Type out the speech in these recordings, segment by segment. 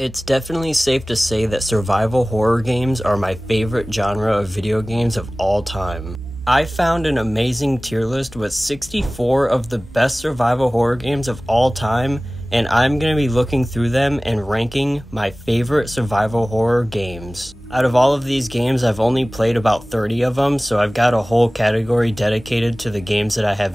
It's definitely safe to say that survival horror games are my favorite genre of video games of all time. I found an amazing tier list with 64 of the best survival horror games of all time, and I'm going to be looking through them and ranking my favorite survival horror games. Out of all of these games, I've only played about 30 of them, so I've got a whole category dedicated to the games that I have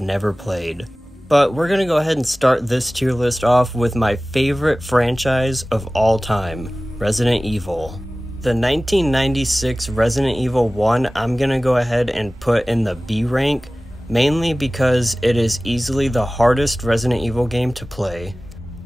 never played. But we're going to go ahead and start this tier list off with my favorite franchise of all time Resident Evil. The 1996 Resident Evil 1, I'm going to go ahead and put in the B rank, mainly because it is easily the hardest Resident Evil game to play.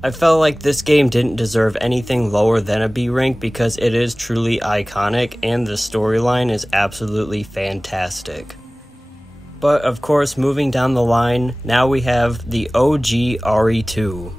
I felt like this game didn't deserve anything lower than a B rank because it is truly iconic and the storyline is absolutely fantastic. But of course, moving down the line, now we have the OG RE2.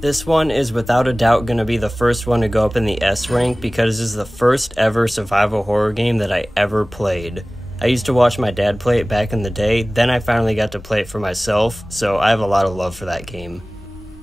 This one is without a doubt going to be the first one to go up in the S rank because it is the first ever survival horror game that I ever played. I used to watch my dad play it back in the day, then I finally got to play it for myself, so I have a lot of love for that game.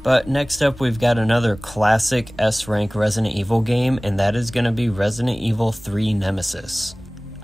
But next up, we've got another classic S rank Resident Evil game, and that is going to be Resident Evil 3 Nemesis.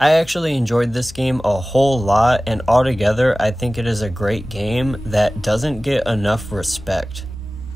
I actually enjoyed this game a whole lot, and altogether, I think it is a great game that doesn't get enough respect.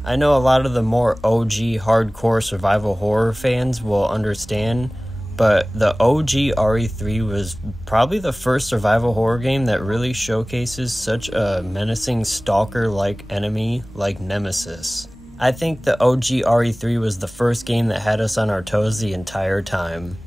I know a lot of the more OG hardcore survival horror fans will understand, but the OG RE3 was probably the first survival horror game that really showcases such a menacing stalker like enemy like Nemesis. I think the OG RE3 was the first game that had us on our toes the entire time.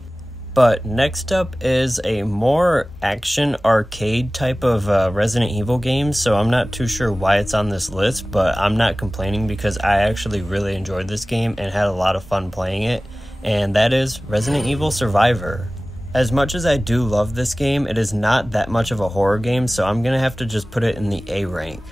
But next up is a more action arcade type of uh, Resident Evil game, so I'm not too sure why it's on this list, but I'm not complaining because I actually really enjoyed this game and had a lot of fun playing it, and that is Resident Evil Survivor. As much as I do love this game, it is not that much of a horror game, so I'm gonna have to just put it in the A rank.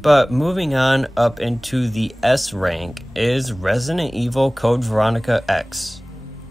But moving on up into the S rank is Resident Evil Code Veronica X.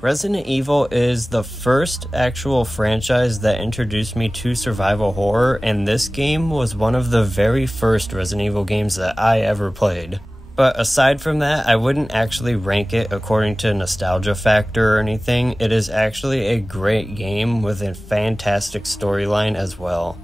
Resident Evil is the first actual franchise that introduced me to survival horror, and this game was one of the very first Resident Evil games that I ever played. But aside from that, I wouldn't actually rank it according to nostalgia factor or anything. It is actually a great game with a fantastic storyline as well.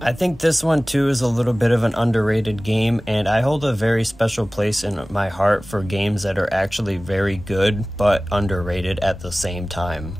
I think this one too is a little bit of an underrated game, and I hold a very special place in my heart for games that are actually very good but underrated at the same time.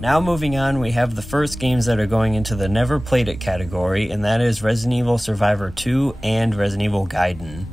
Now, moving on, we have the first games that are going into the never played it category, and that is Resident Evil Survivor 2 and Resident Evil Gaiden.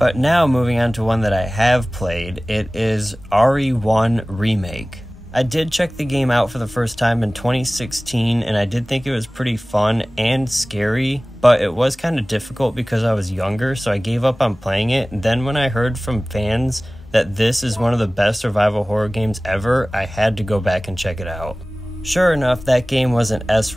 But now, moving on to one that I have played, it is RE1 Remake. I did check the game out for the first time in 2016, and I did think it was pretty fun and scary, but it was kind of difficult because I was younger, so I gave up on playing it. And then, when I heard from fans that this is one of the best survival horror games ever, I had to go back and check it out. Sure enough, that game was an S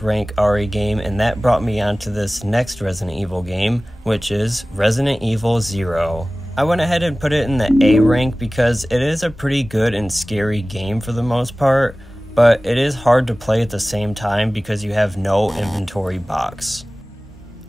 rank RE game, and that brought me on to this next Resident Evil game, which is Resident Evil Zero. I went ahead and put it in the A rank because it is a pretty good and scary game for the most part, but it is hard to play at the same time because you have no inventory box.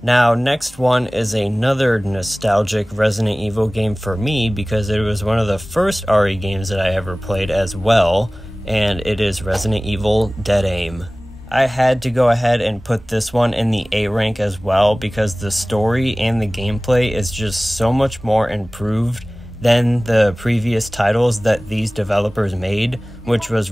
Now, next one is another nostalgic Resident Evil game for me because it was one of the first RE games that I ever played as well, and it is Resident Evil Dead Aim. I had to go ahead and put this one in the A rank as well because the story and the gameplay is just so much more improved than the previous titles that these developers made, which was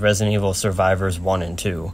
Resident Evil Survivors 1 and 2.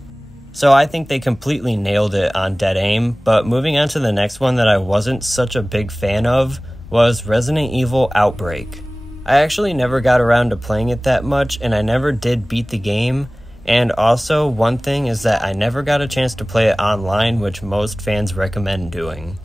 So I think they completely nailed it on Dead Aim, but moving on to the next one that I wasn't such a big fan of was Resident Evil Outbreak. I actually never got around to playing it that much, and I never did beat the game, and also, one thing is that I never got a chance to play it online, which most fans recommend doing.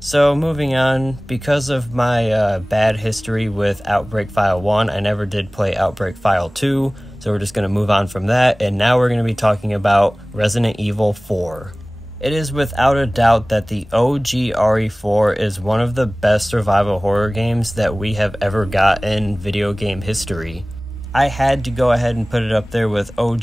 So, moving on, because of my uh, bad history with Outbreak File 1, I never did play Outbreak File 2, so we're just going to move on from that, and now we're going to be talking about Resident Evil 4. It is without a doubt that the OG RE4 is one of the best survival horror games that we have ever got in video game history. I had to go ahead and put it up there with OG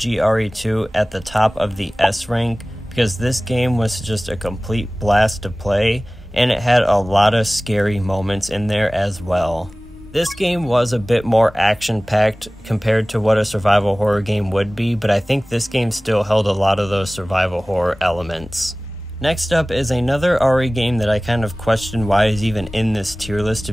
RE2 at the top of the S rank because this game was just a complete blast to play and it had a lot of scary moments in there as well. This game was a bit more action packed compared to what a survival horror game would be, but I think this game still held a lot of those survival horror elements. Next up is another RE game that I kind of questioned why is even in this tier list to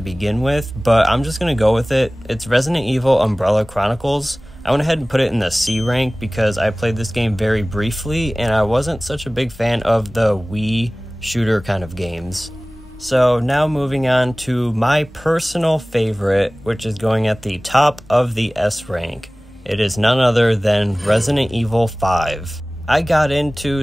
begin with, but I'm just gonna go with it. It's Resident Evil Umbrella Chronicles. I went ahead and put it in the C rank because I played this game very briefly and I wasn't such a big fan of the Wii shooter kind of games. So now moving on to my personal favorite, which is going at the top of the S rank. It is none other than Resident Evil 5. I got into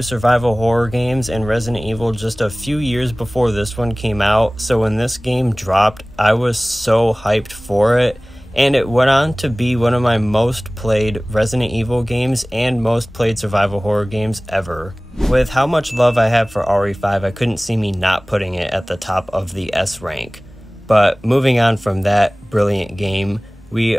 survival horror games and Resident Evil just a few years before this one came out, so when this game dropped, I was so hyped for it and it went on to be one of my most played Resident Evil games and most played survival horror games ever. With how much love I have for RE5, I couldn't see me not putting it at the top of the S rank. But moving on from that brilliant game, we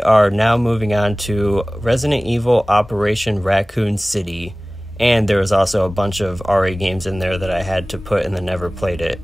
are now moving on to Resident Evil Operation Raccoon City. And there was also a bunch of RE games in there that I had to put and then never played it.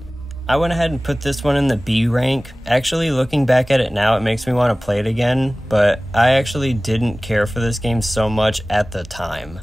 I went ahead and put this one in the B rank. Actually, looking back at it now, it makes me want to play it again, but I actually didn't care for this game so much at the time.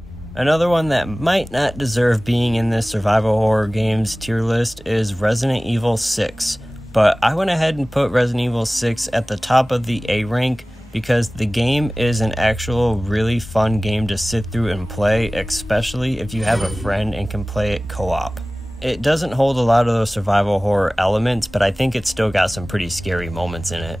Another one that might not deserve being in this survival horror games tier list is Resident Evil 6, but I went ahead and put Resident Evil 6 at the top of the A rank because the game is an actual really fun game to sit through and play, especially if you have a friend and can play it co op. It doesn't hold a lot of those survival horror elements, but I think it's still got some pretty scary moments in it.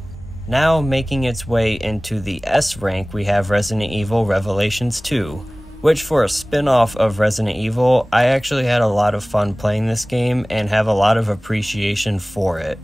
Now, making its way into the S rank, we have Resident Evil Revelations 2, which, for a spin off of Resident Evil, I actually had a lot of fun playing this game and have a lot of appreciation for it.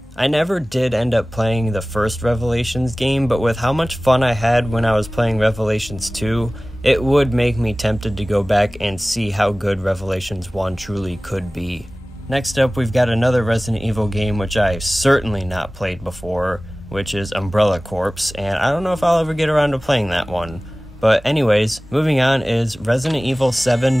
I never did end up playing the first Revelations game, but with how much fun I had when I was playing Revelations 2, it would make me tempted to go back and see how good Revelations 1 truly could be. Next up, we've got another Resident Evil game which I've certainly not played before, which is Umbrella Corps, and I don't know if I'll ever get around to playing that one. But, anyways, moving on is Resident Evil 7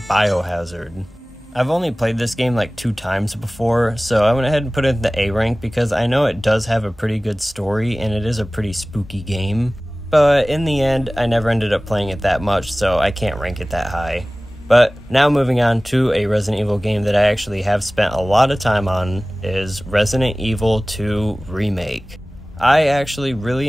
Biohazard. I've only played this game like two times before, so I went ahead and put it in the A rank because I know it does have a pretty good story and it is a pretty spooky game. But in the end, I never ended up playing it that much, so I can't rank it that high. But now moving on to a Resident Evil game that I actually have spent a lot of time on is Resident Evil 2 Remake. I actually really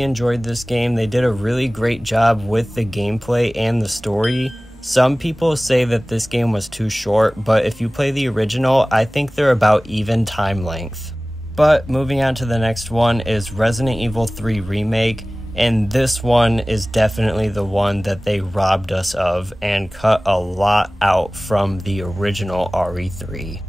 enjoyed this game. They did a really great job with the gameplay and the story. Some people say that this game was too short, but if you play the original, I think they're about even time length. But moving on to the next one is Resident Evil 3 Remake. And this one is definitely the one that they robbed us of and cut a lot out from the original RE3.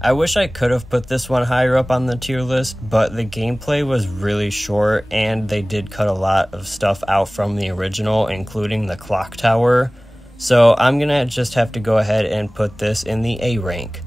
I wish I could have put this one higher up on the tier list, but the gameplay was really short and they did cut a lot of stuff out from the original, including the clock tower. So I'm gonna just have to go ahead and put this in the A rank.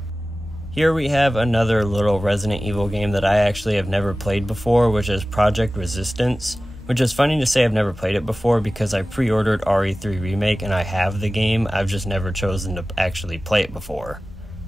Here we have another little Resident Evil game that I actually have never played before, which is Project Resistance. Which is funny to say I've never played it before because I pre ordered RE3 Remake and I have the game. I've just never chosen to actually play it before.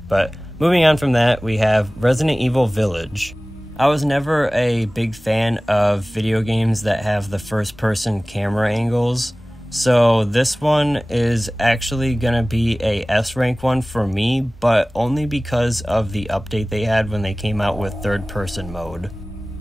But moving on from that, we have Resident Evil Village. I was never a big fan of video games that have the first person camera angles. So this one is actually going to be a S rank one for me, but only because of the update they had when they came out with third person mode.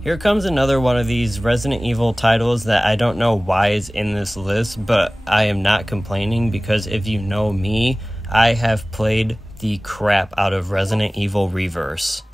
Here comes another one of these Resident Evil titles that I don't know why is in this list, but I am not complaining because if you know me, I have played the crap out of Resident Evil Reverse.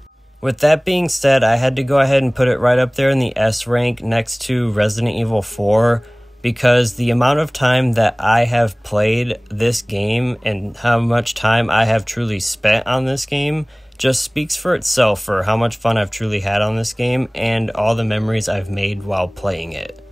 With that being said, I had to go ahead and put it right up there in the S rank next to Resident Evil 4 because the amount of time that I have played this game and how much time I have truly spent on this game just speaks for itself for how much fun I've truly had on this game and all the memories I've made while playing it.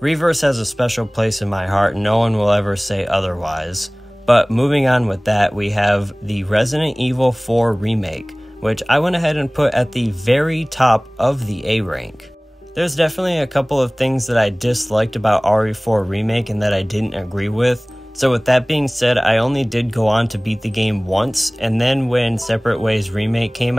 Reverse has a special place in my heart, no one will ever say otherwise. But moving on with that, we have the Resident Evil 4 Remake, which I went ahead and put at the very top of the A rank. There's definitely a couple of things that I disliked about RE4 Remake and that I didn't agree with, so, with that being said, I only did go on to beat the game once, and then when Separate Ways Remake came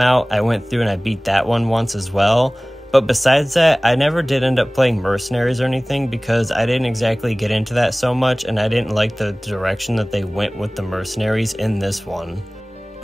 out, I went through and I beat that one once as well. But besides that, I never did end up playing Mercenaries or anything because I didn't exactly get into that so much and I didn't like the direction that they went with the Mercenaries in this one.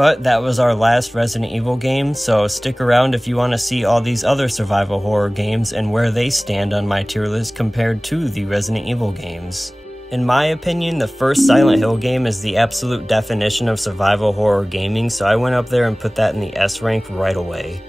But that was our last Resident Evil game, so stick around if you want to see all these other survival horror games and where they stand on my tier list compared to the Resident Evil games. In my opinion, the first Silent Hill game is the absolute definition of survival horror gaming, so I went up there and put that in the S rank right away.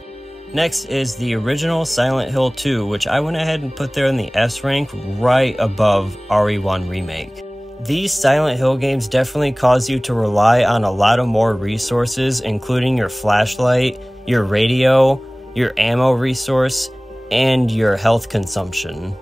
Next is the original Silent Hill 2, which I went ahead and put there in the S rank right above RE1 Remake. These Silent Hill games definitely cause you to rely on a lot of more resources, including your flashlight, your radio, your ammo resource, and your health consumption.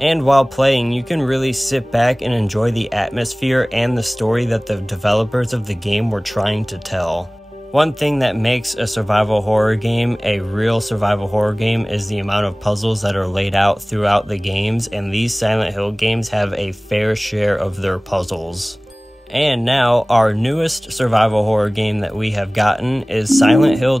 And while playing, you can really sit back and enjoy the atmosphere and the story that the developers of the game were trying to tell. One thing that makes a survival horror game a real survival horror game is the amount of puzzles that are laid out throughout the games, and these Silent Hill games have a fair share of their puzzles. And now, our newest survival horror game that we have gotten is Silent Hill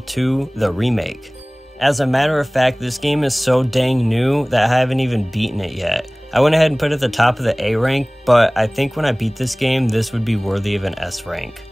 2 The Remake. As a matter of fact, this game is so dang new that I haven't even beaten it yet. I went ahead and put it at the top of the A rank, but I think when I beat this game, this would be worthy of an S rank.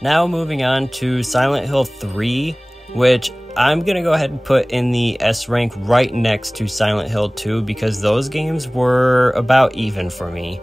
Now moving on to Silent Hill 3, which I'm going to go ahead and put in the S rank right next to Silent Hill 2 because those games were about even for me.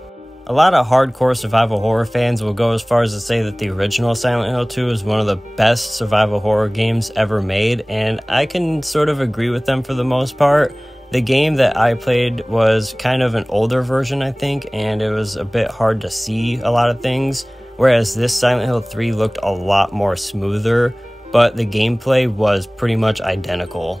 A lot of hardcore survival horror fans will go as far as to say that the original Silent Hill 2 is one of the best survival horror games ever made, and I can sort of agree with them for the most part. The game that I played was kind of an older version, I think, and it was a bit hard to see a lot of things whereas this Silent Hill 3 looked a lot more smoother, but the gameplay was pretty much identical.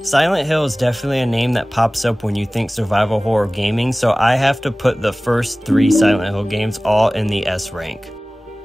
Silent Hill is definitely a name that pops up when you think survival horror gaming, so I have to put the first three Silent Hill games all in the S rank.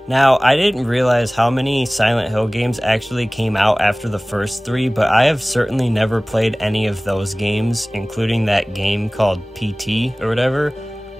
Now, I didn't realize how many Silent Hill games actually came out after the first three, but I have certainly never played any of those games, including that game called PT or whatever.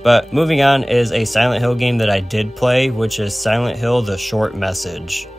But moving on is a Silent Hill game that I did play, which is Silent Hill The Short Message.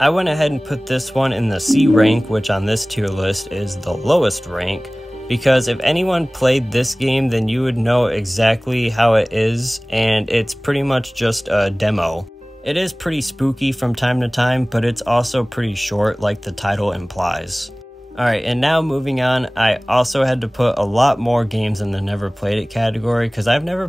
I went ahead and put this one in the C rank, which on this tier list is the lowest rank, because if anyone played this game, then you would know exactly how it is, and it's pretty much just a demo. It is pretty spooky from time to time, but it's also pretty short, like the title implies. Alright, and now moving on, I also had to put a lot more games in the never played it category because I've never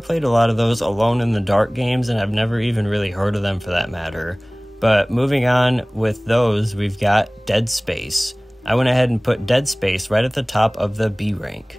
played a lot of those Alone in the Dark games and I've never even really heard of them for that matter. But moving on with those, we've got Dead Space. I went ahead and put Dead Space right at the top of the B rank.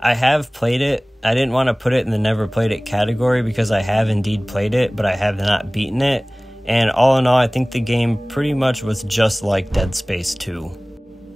I have played it. I didn't want to put it in the never played it category because I have indeed played it, but I have not beaten it. And all in all, I think the game pretty much was just like Dead Space 2.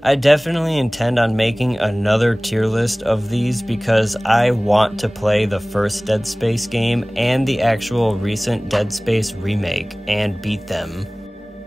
I definitely intend on making another tier list of these because I want to play the first Dead Space game and the actual recent Dead Space remake and beat them.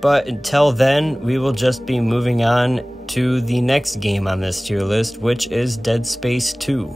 But until then, we will just be moving on to the next game on this tier list, which is Dead Space 2.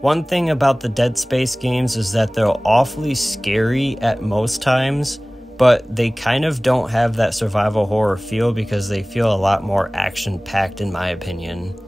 One thing about the Dead Space games is that they're awfully scary at most times, but they kind of don't have that survival horror feel because they feel a lot more action packed, in my opinion.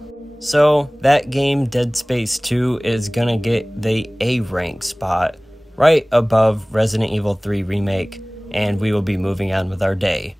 So, that game, Dead Space 2, is gonna get the A rank spot right above Resident Evil 3 Remake, and we will be moving on with our day.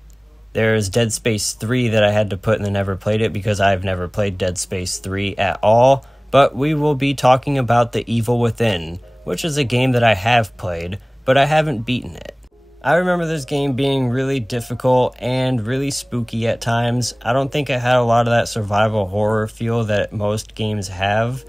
There's Dead Space 3 that I had to put in the never played it because I've never played Dead Space 3 at all, but we will be talking about The Evil Within, which is a game that I have played, but I haven't beaten it. I remember this game being really difficult and really spooky at times. I don't think it had a lot of that survival horror feel that most games have,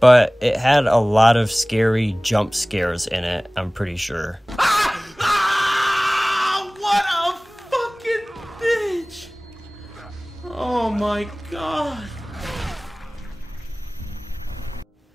but it had a lot of scary jump scares in it, I'm pretty sure. Ah! What a fucking bitch! Oh my god.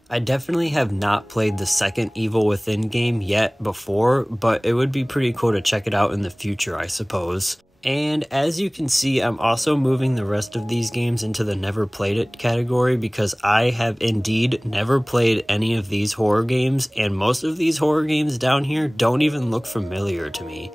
I definitely have not played the second Evil Within game yet before, but it would be pretty cool to check it out in the future, I suppose. And as you can see, I'm also moving the rest of these games into the never played it category because I have indeed never played any of these horror games, and most of these horror games down here don't even look familiar to me.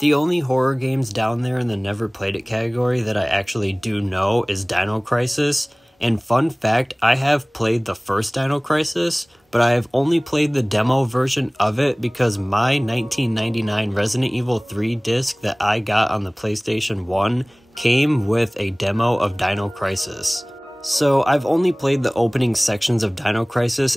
The only horror games down there in the never played it category that I actually do know is Dino Crisis, And fun fact, I have played the first Dino Crisis, but I have only played the demo version of it because my 1999 Resident Evil 3 disc that I got on the PlayStation 1 came with a demo of Dino Crisis. So I've only played the opening sections of Dino Crisis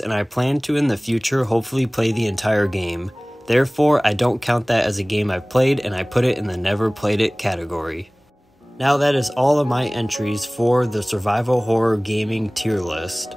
and I plan to in the future hopefully play the entire game. Therefore, I don't count that as a game I've played and I put it in the never played it category. Now that is all of my entries for the survival horror gaming tier list.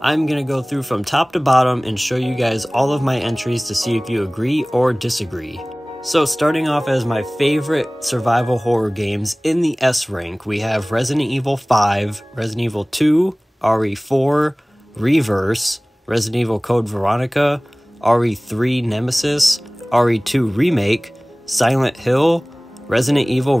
I'm going to go through from top to bottom and show you guys all of my entries to see if you agree or disagree. So starting off as my favorite survival horror games in the S rank, we have Resident Evil 5, Resident Evil 2, RE4, Reverse, Resident Evil Code Veronica, RE3 Nemesis, RE2 Remake, Silent Hill, Resident Evil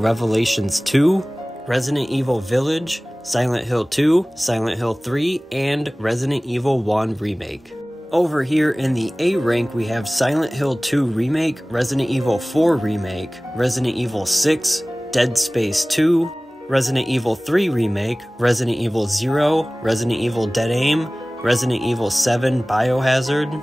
Revelations 2, Resident Evil Village, Silent Hill 2, Silent Hill 3, and Resident Evil 1 Remake. Over here in the A rank, we have Silent Hill 2 Remake, Resident Evil 4 Remake, Resident Evil 6, Dead Space 2, Resident Evil 3 Remake, Resident Evil 0, Resident Evil Dead Aim, Resident Evil 7 Biohazard,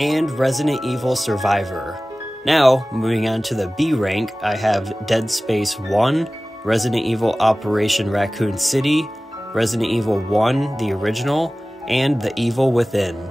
and Resident Evil Survivor. Now, moving on to the B rank, I have Dead Space 1, Resident Evil Operation Raccoon City, Resident Evil 1, the original, and The Evil Within.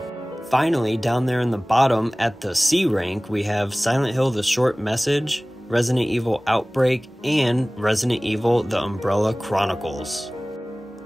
Finally, down there in the bottom at the C rank, we have Silent Hill The Short Message, Resident Evil Outbreak, and Resident Evil The Umbrella Chronicles.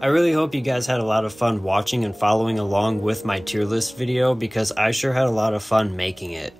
I really hope you guys had a lot of fun watching and following along with my tier list video because I sure had a lot of fun making it.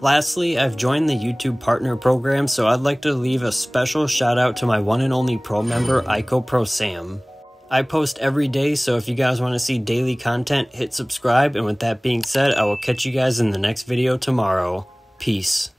Lastly, I've joined the YouTube Partner Program, so I'd like to leave a special shout out to my one and only pro member, Ico Pro Sam. I post every day, so if you guys want to see daily content, hit subscribe, and with that being said, I will catch you guys in the next video tomorrow. Peace.